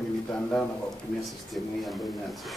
kwenye mitandao na kwa kutumia system hii ambayo imeanzishwa.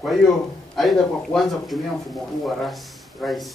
Kwa hiyo aidha kwa kuanza kutumia mfumo huu wa ras rais